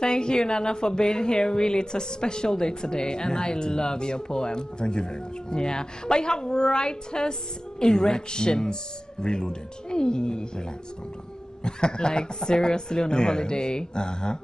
Thank you, Nana, for being here. Really, it's a special day today, and Yeah, I is. love your poem. Thank you very much. Yeah, but you have writer's erection. Erections reloaded. Hey, Relax, calm down. like seriously on a Yeah. holiday. Uh huh.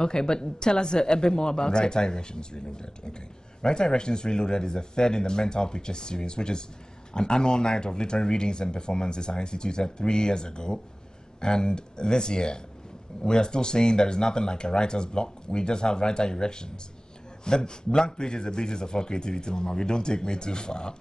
Okay, but tell us a, a bit more about it. Writer Erections Reloaded. Okay. Writer Erections Reloaded is the third in the Mental Pictures series, which is an annual night of literary readings and performances I instituted three years ago. And this year, we are still saying there is nothing like a writer's block. We just have writer erections. The blank page is the basis of our creativity, Mama. We don't take me too far.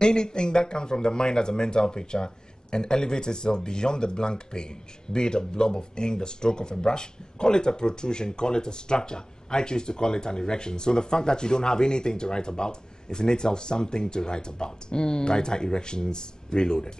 Anything that comes from the mind as a mental picture and elevates itself beyond the blank page, be it a blob of ink, the stroke of a brush, call it a protrusion, call it a structure. I choose to call it an erection. So the fact that you don't have anything to write about is in itself something to write about. Mm. Writer erections reloaded.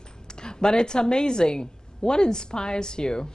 But it's amazing. What inspires you?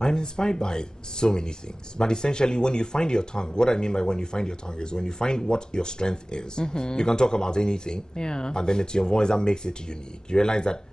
I'm inspired by so many things, but essentially, when you find your tongue, what I mean by when you find your tongue is when you find what your strength is. Mm-hmm. You can talk about anything, Yeah. but then it's your voice that makes it unique. You realize that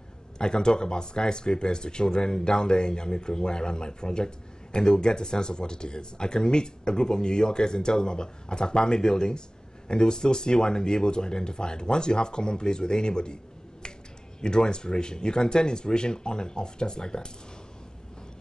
I can talk about skyscrapers to children down there in Yamikrum where I run my project, and they'll get a sense of what it is. I can meet a group of New Yorkers and tell them about Atakpame buildings, and they will still see one and be able to identify it. Once you have commonplace with anybody, you draw inspiration. You can turn inspiration on and off just like that.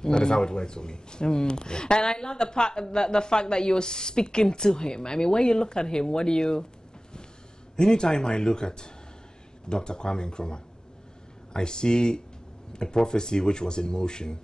That is mm. how it works for me. Mm. And I love the, part, the the fact that you're speaking to him. I mean, when you look at him, what do you? Anytime I look at Dr. Kwame Nkrumah, I see a prophecy which was in motion,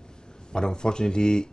but unfortunately,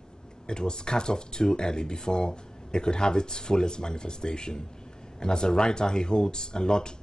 it was cut off too early before it could have its fullest manifestation. And as a writer, he holds a lot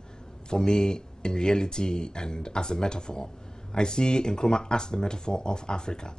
for me in reality and as a metaphor. I see Nkrumah as the metaphor of Africa.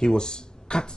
He was cut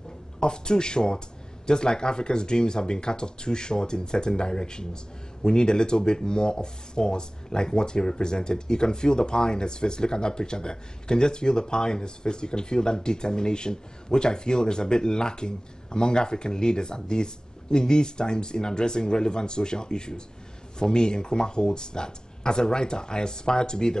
off too short, just like Africa's dreams have been cut off too short in certain directions. We need a little bit more of force, like what he represented. You can feel the power in his fist. Look at that picture there. You can just feel the power in his fist. You can feel that determination, which I feel is a bit lacking among African leaders at these in these times in addressing relevant social issues. For me, Nkrumah holds that. As a writer, I aspire to be the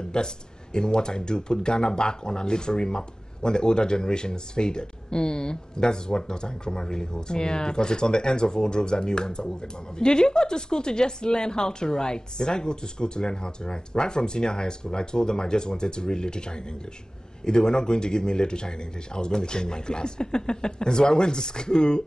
best in what I do, put Ghana back on a literary map when the older generation is faded. Hmm. That is what Dr. Nkrumah really holds for Yeah. me. Because it's on the ends of old ropes that new ones are woven, Mama. Did you go to school to just learn how to write? Did I go to school to learn how to write? Right from senior high school, I told them I just wanted to read literature in English. If they were not going to give me literature in English, I was going to change my class. and so I went to school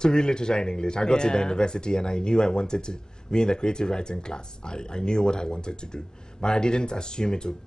to read literature in English. I got to the university and I knew I wanted to be in the creative writing class. I, I knew what I wanted to do. But I didn't assume it would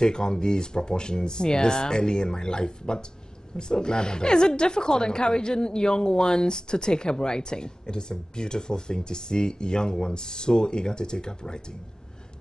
take on these proportions Yeah. this early in my life. But I'm so glad that Is it difficult encouraging young ones to take up writing? it is a beautiful thing to see young ones so eager to take up writing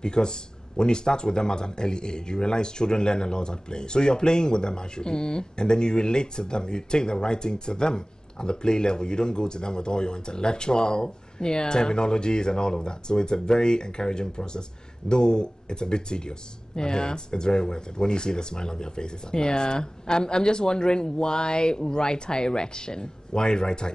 because when you start with them at an early age you realize children learn a lot at play so you're playing with them actually Mm. and then you relate to them you take the writing to them at the play level you don't go to them with all your intellectual Yeah. terminologies and all of that so it's a very encouraging process though it's a bit tedious Yeah. it's, it's very worth it when you see the smile on their faces. Yeah. I'm, I'm just wondering why writer erection? why writer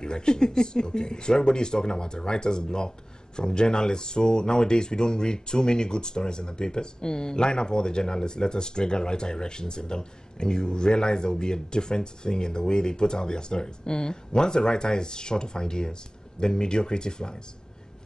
erections okay so everybody is talking about the writer's block from journalists so nowadays we don't read too many good stories in the papers mm. line up all the journalists let us trigger writer erections in them and you realize there will be a different thing in the way they put out their stories mm. once the writer is short of ideas then mediocrity flies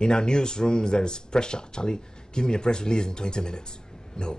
in our newsrooms there is pressure charlie give me a press release in 20 minutes no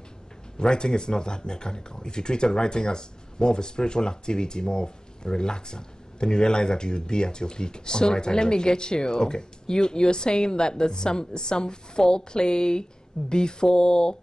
writing is not that mechanical if you treated writing as more of a spiritual activity more of a relaxer then you realize that you'd be at your peak So let me get you. Okay. You you're saying that there's mm-hmm. some some foreplay before,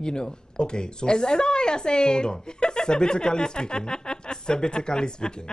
you know. okay so Is, is that what you're saying? hold on sabbatically speaking sabbatically speaking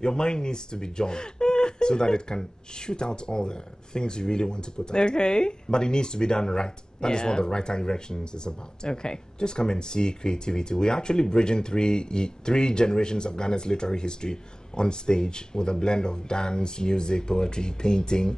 your mind needs to be jogged so that it can shoot out all the things you really want to put out Okay. but it needs to be done right That is Yeah. what the writer erections is about Okay. just come and see creativity. We're actually bridging three three generations of Ghana's literary history on stage with a blend of dance, music, poetry, painting,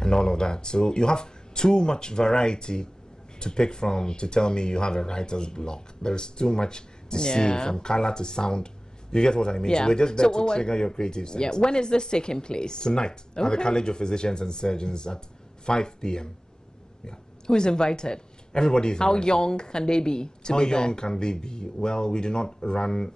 and all of that. So you have too much variety to pick from to tell me you have a writer's block. There's too much to see from color to sound. You get what I mean? Yeah. So we're just there So to when- trigger your creative sense. Yeah. When is this taking place? Tonight at the College of Physicians and Surgeons at 5 p.m. Yeah. Who's invited? Everybody is How invited. young can they be to How be young there? can they be? Well, we do not run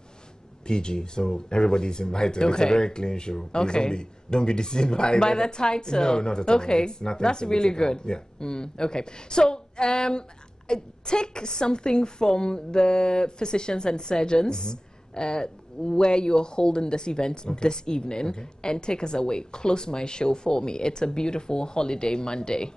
PG, so everybody's invited. Okay. It's a very clean show. Please Okay. Don't be, don't be deceived by, By the title. No, not at all. Okay. That's really good. Yeah. Mm, okay. So, um, uh, take something from the physicians and surgeons uh, where you're holding this event this evening. Okay. and take us away. Close my show for me. It's a beautiful holiday Monday.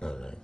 All right.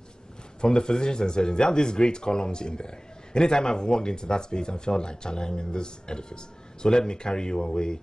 From the physicians and surgeons, they have these great columns in there. Anytime I've walked into that space, I felt like Chala, I'm in this edifice. So let me carry you away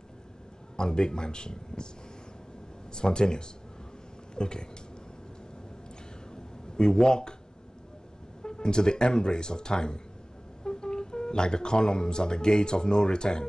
on big mansions. Spontaneous. Okay. We walk into the embrace of time, like the columns at the gates of no return.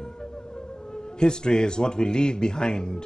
History is what we leave behind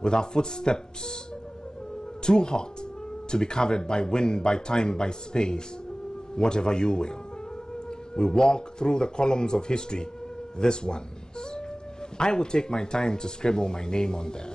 with our footsteps too hot to be covered by wind, by time, by space, whatever you will. We walk through the columns of history, this one's. I will take my time to scribble my name on there.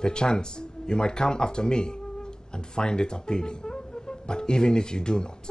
Perchance you might come after me and find it appealing. But even if you do not,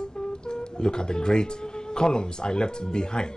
look at the great columns I left behind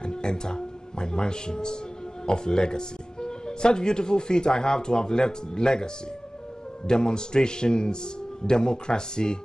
and enter my mansions of legacy. Such beautiful feet I have to have left legacy demonstrations, democracy,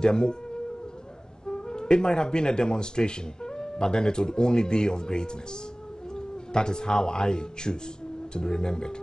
demo. It might have been a demonstration, but then it would only be of greatness. That is how I choose to be remembered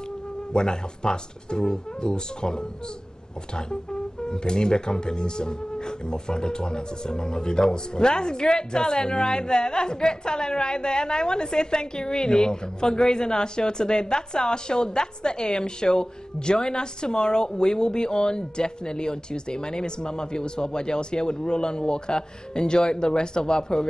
when I have passed through those columns of time. Mpanyin bɛka mpanyin nsɛm, mmɔfra bɛto anansesɛm. Mama V, that was. That's great talent right there. That's great talent right there. And I want to say thank you really welcome. for gracing our show today. That's our show. That's the AM show. Join us tomorrow. We will be on definitely on Tuesday. My name is Mama Views I was here with Roland Walker. Enjoy the rest of our program.